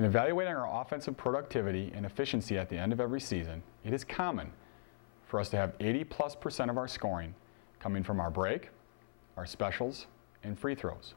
In evaluating our offensive productivity and efficiency at the end of every season, it is common for us to have 80 plus percent of our scoring coming from our break, our specials, and free throws.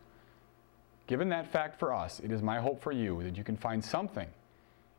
Given that fact for us, it is my hope for you that you can find something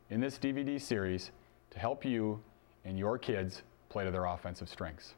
in this DVD series to help you and your kids play to their offensive strengths.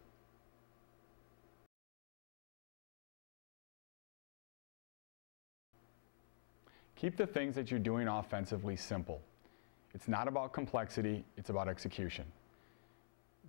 Keep the things that you're doing offensively simple. It's not about complexity, it's about execution.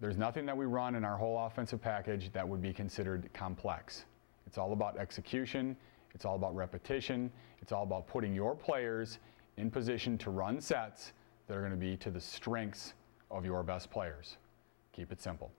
There's nothing that we run in our whole offensive package that would be considered complex. It's all about execution, it's all about repetition, it's all about putting your players in position to run sets that are going to be to the strengths of your best players. Keep it simple.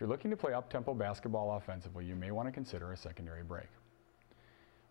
If you're looking to play up-tempo basketball offensively, you may want to consider a secondary break.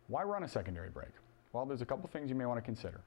Why run a secondary break? Well, there's a couple things you may want to consider.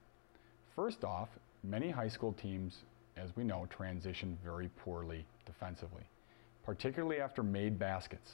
First off, many high school teams, as we know, transition very poorly defensively, particularly after made baskets.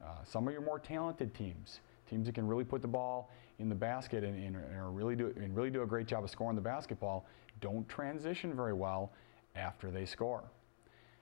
Uh, some of your more talented teams, teams that can really put the ball in the basket and, and, and, really do, and really do a great job of scoring the basketball, don't transition very well after they score.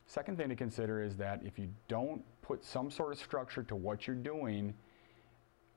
Second thing to consider is that if you don't put some sort of structure to what you're doing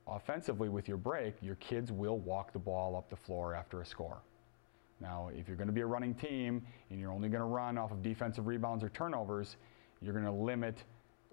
offensively with your break, your kids will walk the ball up the floor after a score. Now, if you're going to be a running team and you're only going to run off of defensive rebounds or turnovers, you're going to limit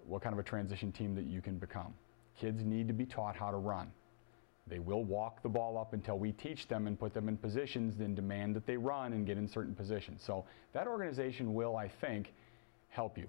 what kind of a transition team that you can become. Kids need to be taught how to run. They will walk the ball up until we teach them and put them in positions, then demand that they run and get in certain positions. So that organization will, I think, help you.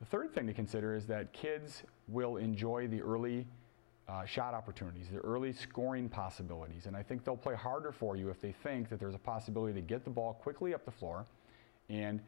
The third thing to consider is that kids will enjoy the early uh, shot opportunities, the early scoring possibilities, and I think they'll play harder for you if they think that there's a possibility to get the ball quickly up the floor and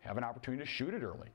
have an opportunity to shoot it early.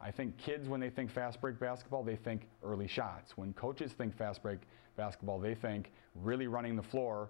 I think kids, when they think fast break basketball, they think early shots. When coaches think fast break basketball, they think really running the floor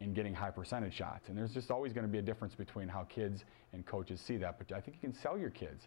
and getting high percentage shots. And there's just always going to be a difference between how kids and coaches see that. But I think you can sell your kids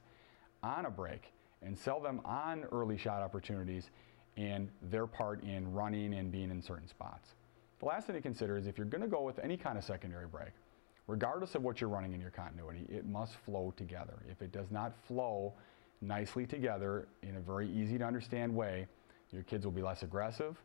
on a break and sell them on early shot opportunities and their part in running and being in certain spots. The last thing to consider is if you're going to go with any kind of secondary break, regardless of what you're running in your continuity, it must flow together. If it does not flow nicely together in a very easy to understand way, your kids will be less aggressive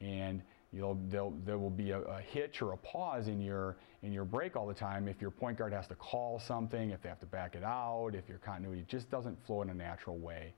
and you'll, there will be a, a, hitch or a pause in your, in your break all the time if your point guard has to call something, if they have to back it out, if your continuity just doesn't flow in a natural way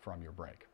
from your break.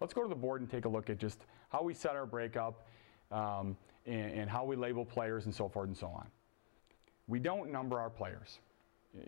Let's go to the board and take a look at just how we set our break up um, and, and how we label players and so forth and so on. We don't number our players.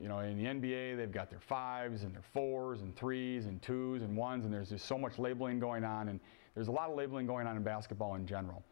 You know, in the NBA, they've got their fives and their fours and threes and twos and ones, and there's just so much labeling going on, and there's a lot of labeling going on in basketball in general.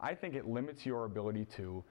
I think it limits your ability to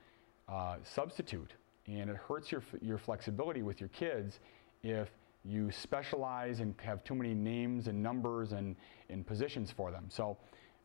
uh, substitute, and it hurts your, your flexibility with your kids if you specialize and have too many names and numbers and, and positions for them. So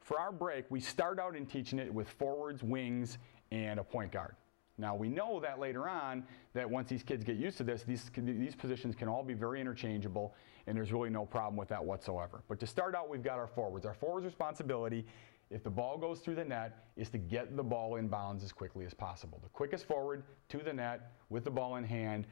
for our break, we start out in teaching it with forwards, wings, and a point guard. Now we know that later on that once these kids get used to this, these, these positions can all be very interchangeable and there's really no problem with that whatsoever. But to start out, we've got our forwards. Our forwards responsibility, if the ball goes through the net, is to get the ball in bounds as quickly as possible. The quickest forward to the net with the ball in hand.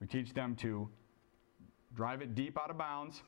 We teach them to drive it deep out of bounds.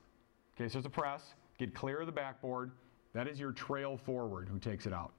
Okay, so it's a press. Get clear of the backboard. That is your trail forward who takes it out.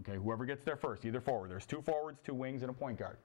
Okay, whoever gets there first, either forward. There's two forwards, two wings, and a point guard.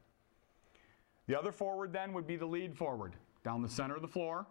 The other forward then would be the lead forward, down the center of the floor,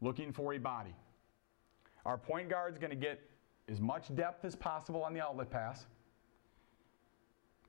looking for a body. Our point guard's going to get as much depth as possible on the outlet pass,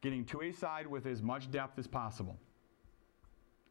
getting to a side with as much depth as possible.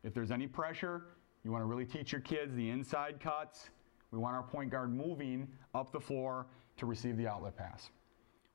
If there's any pressure, you want to really teach your kids the inside cuts, we want our point guard moving up the floor to receive the outlet pass.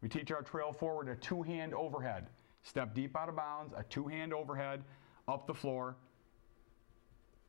We teach our trail forward a two-hand overhead. Step deep out of bounds, a two-hand overhead up the floor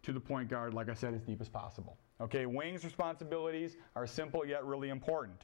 to the point guard, like I said, as deep as possible. Okay, wings responsibilities are simple yet really important.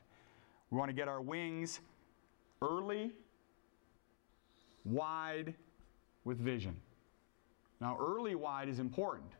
We want to get our wings early, wide, with vision. Now, early wide is important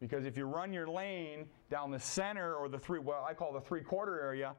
because if you run your lane down the center or the three, well, I call the three quarter area,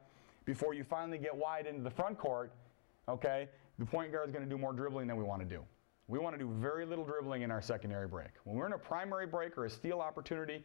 before you finally get wide into the front court, okay, the point guard is going to do more dribbling than we want to do. We want to do very little dribbling in our secondary break. When we're in a primary break or a steal opportunity,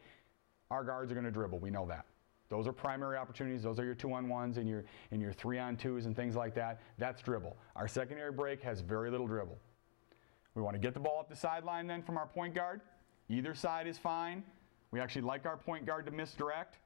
our guards are going to dribble. We know that. Those are primary opportunities. Those are your two on ones and your, and your three on twos and things like that. That's dribble. Our secondary break has very little dribble. We want to get the ball up the sideline then from our point guard. Either side is fine. We actually like our point guard to misdirect.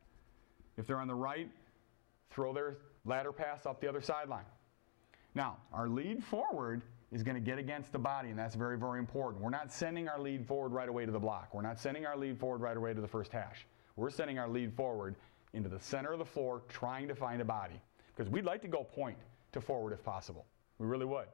If they're on the right, throw their ladder pass up the other sideline. Now, our lead forward is going to get against the body, and that's very, very important. We're not sending our lead forward right away to the block. We're not sending our lead forward right away to the first hash. We're sending our lead forward into the center of the floor trying to find a body because we'd like to go point to forward if possible. We really would.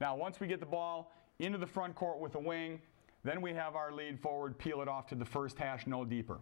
Now, once we get the ball into the front court with a wing, then we have our lead forward peel it off to the first hash no deeper.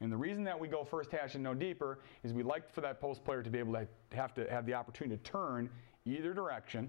And the reason that we go first hash and no deeper is we like for that post player to be able to have to have the opportunity to turn either direction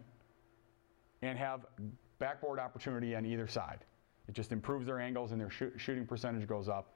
and have backboard opportunity on either side. It just improves their angles and their sh shooting percentage goes up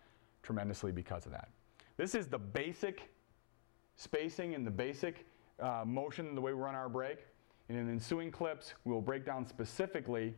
tremendously because of that. This is the basic spacing and the basic uh, motion, the way we run our break. And in ensuing clips, we will break down specifically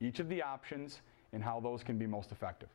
each of the options and how those can be most effective.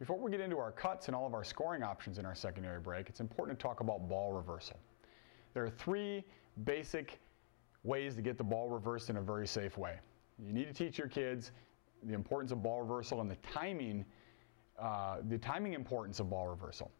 Before we get into our cuts and all of our scoring options in our secondary break, it's important to talk about ball reversal. There are three basic ways to get the ball reversed in a very safe way. You need to teach your kids the importance of ball reversal and the timing, uh, the timing importance of ball reversal.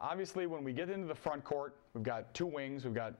Obviously, when we get into the front court, we've got two wings. We've got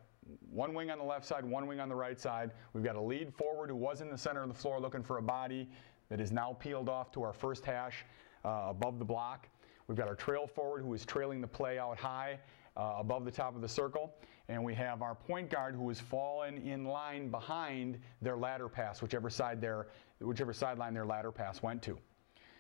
one wing on the left side, one wing on the right side. We've got a lead forward who was in the center of the floor looking for a body that is now peeled off to our first hash uh, above the block. We've got our trail forward who is trailing the play out high uh, above the top of the circle. And we have our point guard who is fallen in line behind their ladder pass, whichever side their, whichever sideline their ladder pass went to.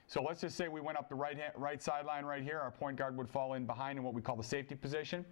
So let's just say we went up the right, right sideline right here. Our point guard would fall in behind in what we call the safety position.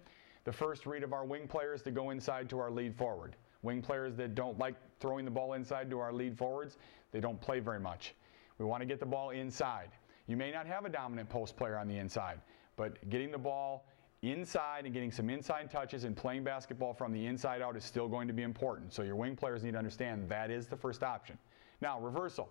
The first read of our wing players to go inside to our lead forward. Wing players that don't like throwing the ball inside to our lead forwards, they don't play very much. We want to get the ball inside. You may not have a dominant post player on the inside, but getting the ball inside and getting some inside touches and playing basketball from the inside out is still going to be important. So your wing players need to understand that is the first option. Now, reversal.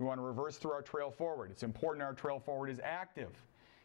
We want to reverse through our trail forward. It's important our trail forward is active.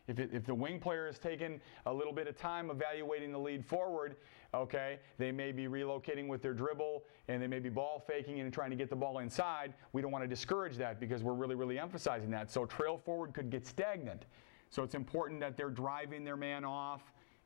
If, it, if the wing player has taken a little bit of time evaluating the lead forward, okay, they may be relocating with their dribble and they may be ball faking and trying to get the ball inside. We don't want to discourage that because we're really, really emphasizing that. So trail forward could get stagnant. So it's important that they're driving their man off,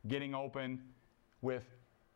getting open with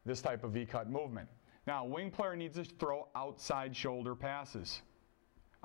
this type of V-cut movement. Now, wing player needs to throw outside shoulder passes.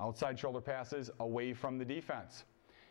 Outside shoulder passes away from the defense.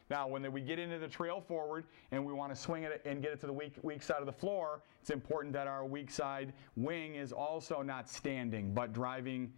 Now, when we get into the trail forward and we want to swing it and get it to the weak, weak side of the floor, it's important that our weak side wing is also not standing, but driving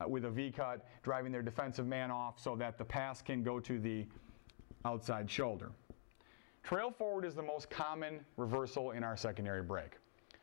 uh, with a V-cut, driving their defensive man off so that the pass can go to the outside shoulder. Trail forward is the most common reversal in our secondary break.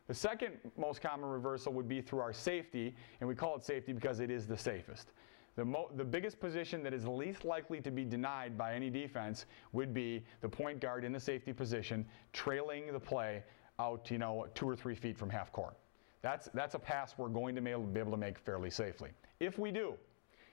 The second most common reversal would be through our safety, and we call it safety because it is the safest. The, the, biggest position that is least likely to be denied by any defense would be the point guard in the safety position, trailing the play out, you know, two or three feet from half court. That's, that's a pass we're going to be able to make fairly safely. If we do,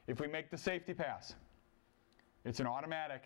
if we make the safety pass, it's an automatic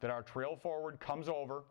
that our trail forward comes over,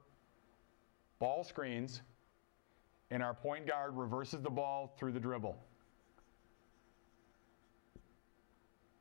ball screens, and our point guard reverses the ball through the dribble.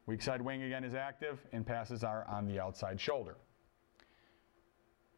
Weak side wing again is active and passes are on the outside shoulder.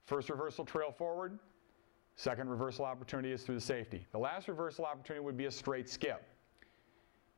First reversal trail forward. Second reversal opportunity is through the safety. The last reversal opportunity would be a straight skip.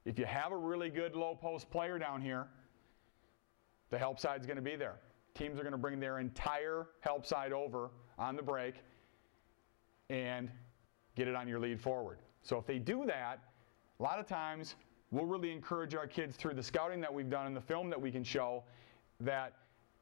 If you have a really good low post player down here, the help side is going to be there. Teams are going to bring their entire help side over on the break and get it on your lead forward. So if they do that, a lot of times we'll really encourage our kids through the scouting that we've done and the film that we can show that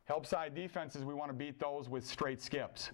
help side defenses, we want to beat those with straight skips.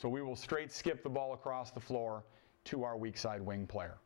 So we will straight skip the ball across the floor to our weak side wing player.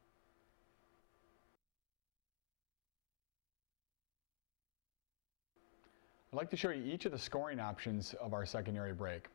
I'd like to show you each of the scoring options of our secondary break.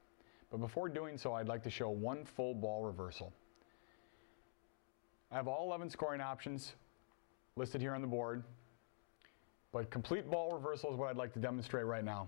But before doing so, I'd like to show one full ball reversal. I have all 11 scoring options listed here on the board, but complete ball reversal is what I'd like to demonstrate right now.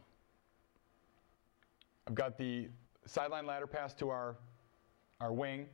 I've got the sideline ladder pass to our, our wing.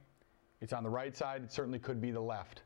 It's on the right side. It certainly could be the left.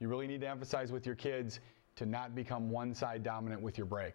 You really need to emphasize with your kids to not become one side dominant with your break.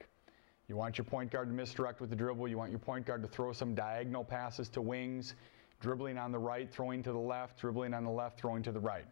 You want your point guard to misdirect with the dribble. You want your point guard to throw some diagonal passes to wings, dribbling on the right, throwing to the left, dribbling on the left, throwing to the right.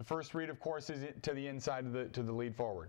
The first read, of course, is to the inside of the, to the lead forward.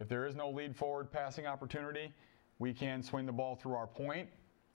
If there is no lead forward passing opportunity, we can swing the ball through our point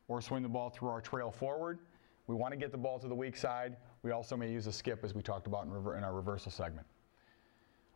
or swing the ball through our trail forward. We want to get the ball to the weak side. We also may use a skip as we talked about in, in our reversal segment.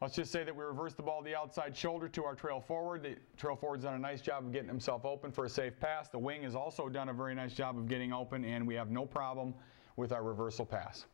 Let's just say that we reverse the ball the outside shoulder to our trail forward. The trail forward's done a nice job of getting himself open for a safe pass. The wing has also done a very nice job of getting open, and we have no problem with our reversal pass.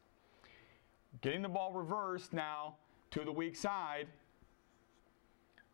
Getting the ball reversed now to the weak side,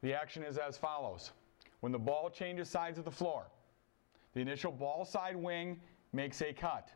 the action is as follows. When the ball changes sides of the floor, the initial ball side wing makes a cut.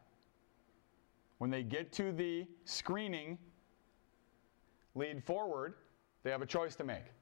When they get to the screening lead forward, they have a choice to make.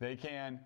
They can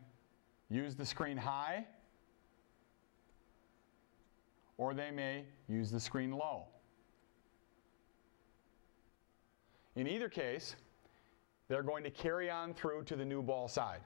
use the screen high, or they may use the screen low. In either case, they're going to carry on through to the new ball side.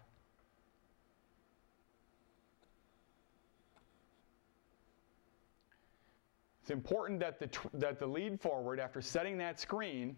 It's important that the, that the lead forward, after setting that screen,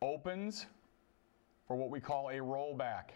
opens for what we call a rollback.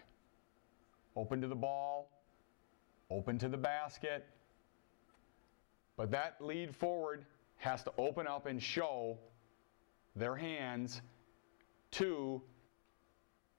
Open to the ball, open to the basket. But that lead forward has to open up and show their hands to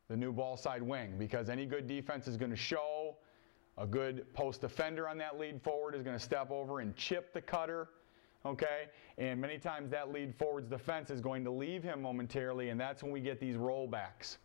the new ball side wing because any good defense is going to show a good post defender on that lead forward is going to step over and chip the cutter okay? And many times that lead forward's defense is going to leave him momentarily, and that's when we get these rollbacks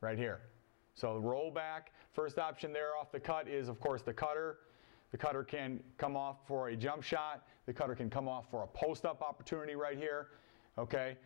right here. So rollback, first option there off the cut is, of course, the cutter. The cutter can come off for a jump shot. The cutter can come off for a post-up opportunity right here, okay?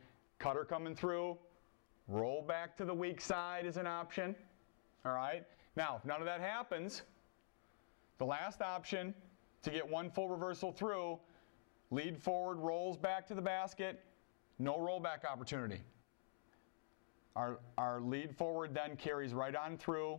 Cutter coming through. Roll back to the weak side is an option, all right? Now, if none of that happens, the last option to get one full reversal through Lead forward, rolls back to the basket, no rollback opportunity. Our, our lead forward then carries right on through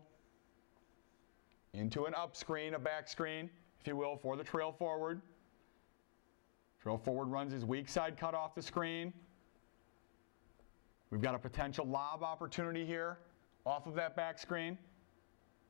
into an up screen, a back screen, if you will, for the trail forward. Trail forward runs his weak side cut off the screen. We've got a potential lob opportunity here off of that back screen.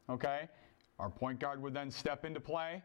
Okay? Our point guard would then step into play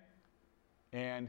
and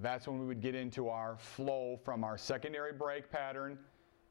that's when we would get into our flow from our secondary break pattern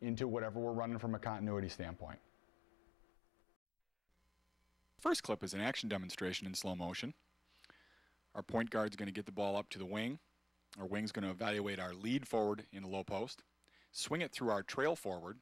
into whatever we're running from a continuity standpoint. First clip is an action demonstration in slow motion. Our point guard is going to get the ball up to the wing. Our wing's going to evaluate our lead forward in a low post, swing it through our trail forward,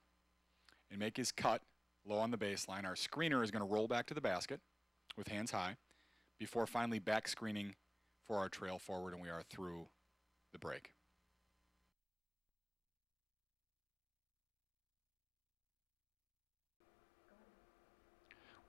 and make his cut low on the baseline. Our screener is going to roll back to the basket with hands high before finally back screening for our trail forward, and we are through the break.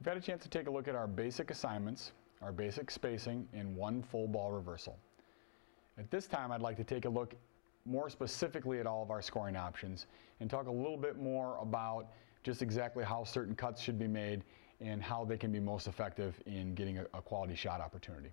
We've had a chance to take a look at our basic assignments, our basic spacing, in one full ball reversal. At this time, I'd like to take a look more specifically at all of our scoring options and talk a little bit more about just exactly how certain cuts should be made and how they can be most effective in getting a, a quality shot opportunity.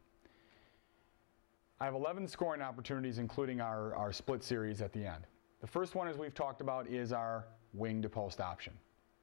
I have 11 scoring opportunities, including our, our split series at the end. The first one, as we've talked about, is our wing to post option.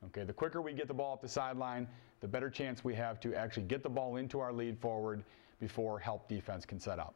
Okay, the quicker we get the ball up the sideline, the better chance we have to actually get the ball into our lead forward before help defense can set up.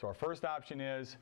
So our first option is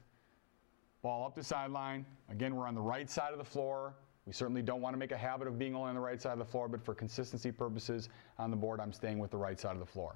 ball up the sideline. Again, we're on the right side of the floor. We certainly don't want to make a habit of being only on the right side of the floor, but for consistency purposes on the board, I'm staying with the right side of the floor.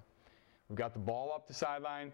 We've got the ball up the sideline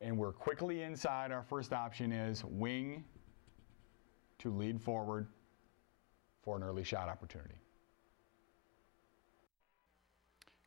and we're quickly inside. Our first option is wing to lead forward for an early shot opportunity.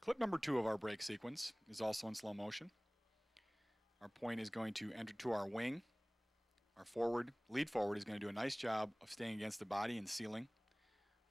Clip number two of our break sequence is also in slow motion. Our point is going to enter to our wing. Our forward, lead forward, is going to do a nice job of staying against the body and sealing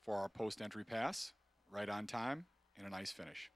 for our post entry pass, right on time, and a nice finish.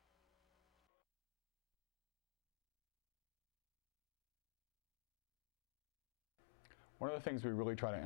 One of the things we really try to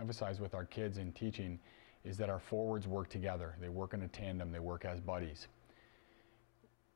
emphasize with our kids in teaching is that our forwards work together. They work in a tandem, they work as buddies.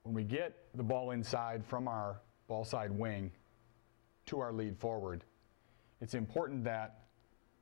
When we get the ball inside from our ball side wing to our lead forward, it's important that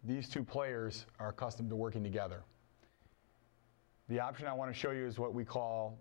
these two players are accustomed to working together. The option I want to show you is what we call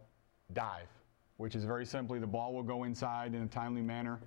dive, which is very simply the ball will go inside in a timely manner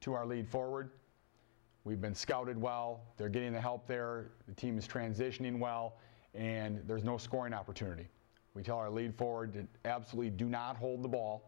to our lead forward. We've been scouted well. They're getting the help there. The team is transitioning well, and there's no scoring opportunity. We tell our lead forward to absolutely do not hold the ball,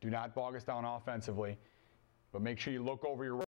do not bog us down offensively, but make sure you look over your